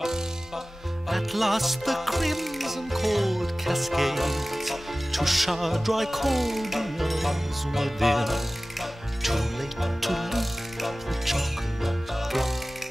At last the crimson cord cascades to shower dry cordials within. Too late to leap the chocolate gates.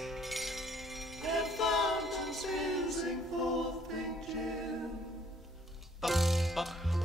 Their fountains oozing forth pink gin.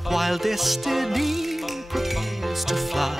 While destiny prepares to fly,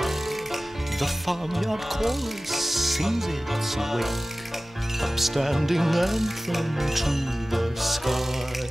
the farmyard chorus sings its wake, upstanding anthem to the sky.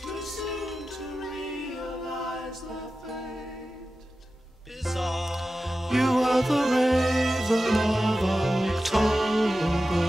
Too soon to realize their fate. You are the raven of October.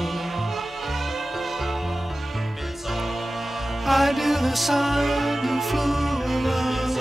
I knew the sun who flew around.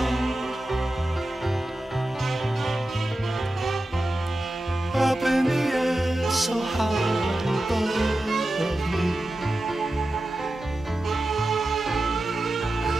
Up in the air, so high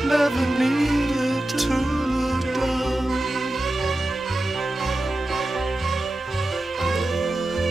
Never needed to look down.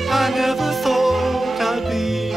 I never thought I'd be a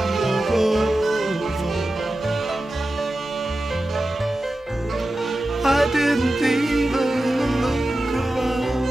rover. I didn't even look around.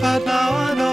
But now I know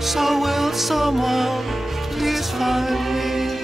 So will someone please find me?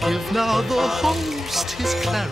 Give now the host his cup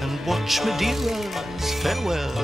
and watch Medeiros farewell.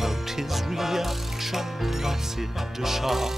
Note his reaction, acid sharp.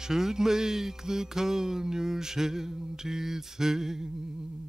Should make the cognoscenti thing